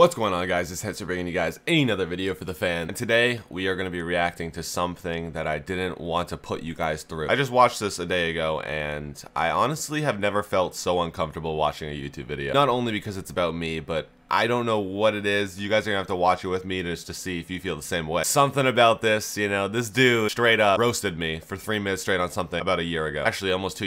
What's going on guys, it's Tenser bringing you guys another video for the fan. And today, we are going to be reacting to something that I didn't want to put you guys through. I just watched this a day ago, and I honestly have never felt so uncomfortable watching a YouTube video. Not only because it's about me, but I don't know what it is. You guys are gonna have to watch it with me just to see if you feel the same way. Something about this, you know, this dude straight up roasted me for three minutes straight on something about a year ago. Actually, almost two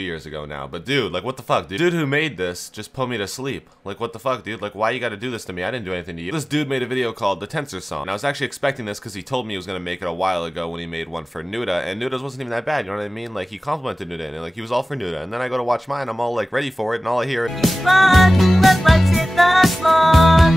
years ago now. But dude, like what the fuck, dude? Dude who made this just put me to sleep. Like what the fuck, dude? Like why you gotta do this to me? I didn't do anything to you. This dude made a video called The Tenser Song. And I was actually expecting this because he told me he was gonna make it a while ago when he made one for Nuda. And Nuda's wasn't even that bad, you know what I mean? Like he complimented Nuda and like he was all for Nuda. And then I go to watch mine, I'm all like ready for it, and all I hear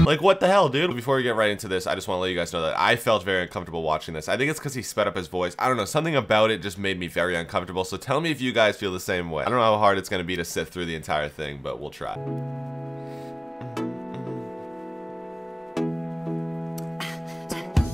like what the hell? hell, dude? Before we get right into this, I just want to let you guys know that I felt very uncomfortable watching this. I think it's because he sped up his voice. I don't know, something about it just made me very uncomfortable. So tell me if you guys feel the same way. I don't know how hard it's going to be to sit through the entire thing, but we'll try.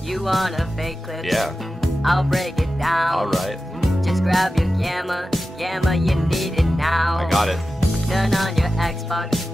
You want a fake clip? Yeah. I'll break it down. All right. Just grab your gamma, gamma, you need it now. I got it. Turn on your Xbox,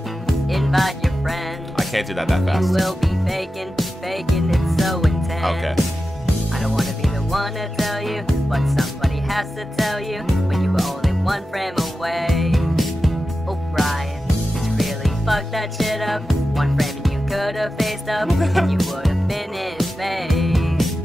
invite your friends I can't do that that fast. You will be faking, faking, it's so intense. Okay. I don't wanna be the one to tell you, but somebody has to tell you when you were only one frame away. Oh, Brian, you really fuck that shit up? One frame and you could've faced up, and you would've been in phase.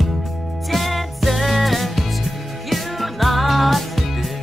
Tenser, you lost.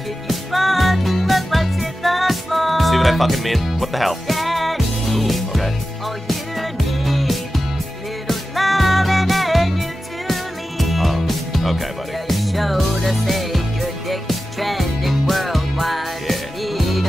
If you fuck, look, let's the floor. See what I fucking mean? What the hell? Okay,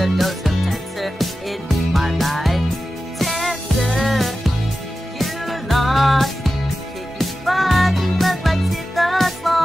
a dose of Tenser in my life. Tenser, you lost.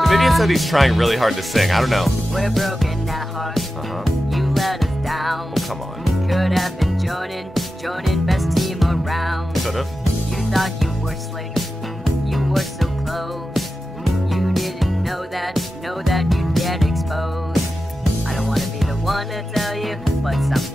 Maybe it's that he's trying really hard to sing. I don't know. We're broken at heart. Uh-huh. You let us down. Oh, come on. Could have been joining, joining best team around. Could have. You thought you were slick. You were so close You didn't know that, know that you'd get exposed. I don't wanna be the one to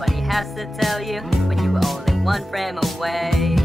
but somebody has to tell you when you were only one frame away.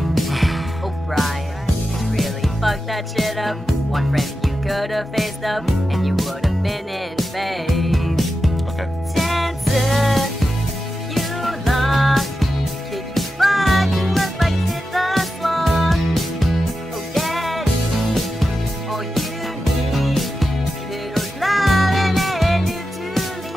oh, Brian, you really fucked that shit up. One frame you could have faced up, and you would have been in phase.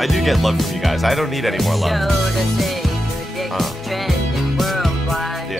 I do get love from you guys. I don't need any more love. Uh. Yeah.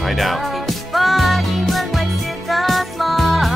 I know.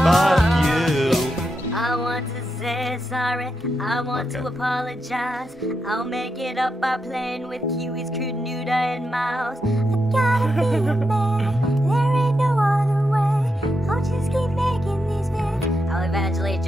Fuck you. I want to say sorry. I want okay. to apologize. I'll make it up by playing with Kiwi's crude Nuda and Miles. I gotta be a man.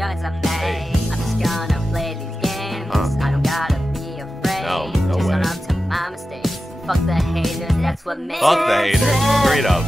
Join someday. Hey. I'm just gonna play these games. Huh? I don't gotta be afraid. No, no just way. own up to my mistakes. Fuck the haters, that's what makes Fuck the haters, straight up.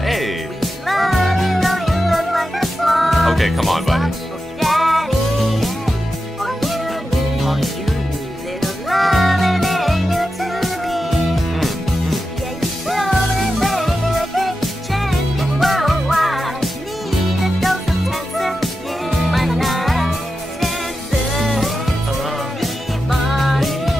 Hey. Okay, come on, buddy.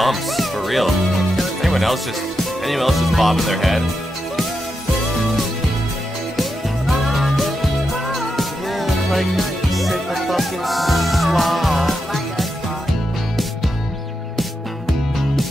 Bumps, for real. Anyone else just, anyone else just bobbing their head?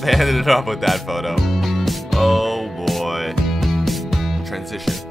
They ended it up with that photo. Oh boy. Transition.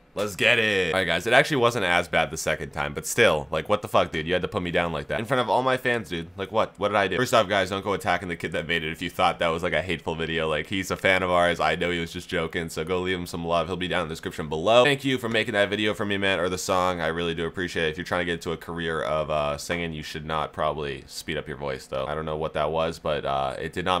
Let's get it. All right, guys. It actually wasn't as bad the second time, but still, like, what the fuck, dude? You had to put me down like that in front of all my fans, dude. Like, what? What did I do? First off, guys, don't go attacking the kid that made it if you thought that was like a hateful video. Like, he's a fan of ours. I know he was just joking, so go leave him some love. He'll be down in the description below. Thank you for making that video for me, man, or the song. I really do appreciate it. If you're trying to get into a career of uh, singing, you should not probably speed up your voice, though. I don't know what that was, but uh, it did not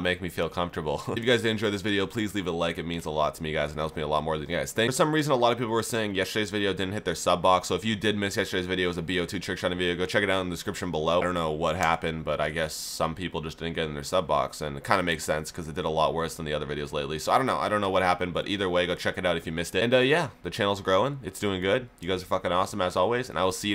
make me feel comfortable. if you guys did enjoy this video, please leave a like. It means a lot to me, guys, and helps me a lot more than you guys think. For some reason, a lot of people were saying yesterday's video didn't hit their sub box. So if you did miss yesterday's video, it was a BO2 trick shot video. Go check it out in the description below. I don't know what happened, but I guess some people just didn't get in their sub box. And it kind of makes sense because it did a lot worse than the other videos lately. So I don't know. I don't know what happened, but either way, go check it out if you missed it. And uh, yeah, the channel's growing. It's doing good. You guys are fucking awesome as always. And I will see you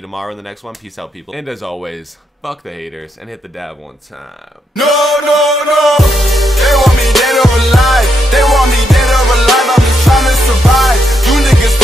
tomorrow in the next one. Peace out, people. And as always, fuck the haters and hit the dab one time. No, no, no. They want me dead or alive. They want me dead or alive. I'm just trying to survive. You niggas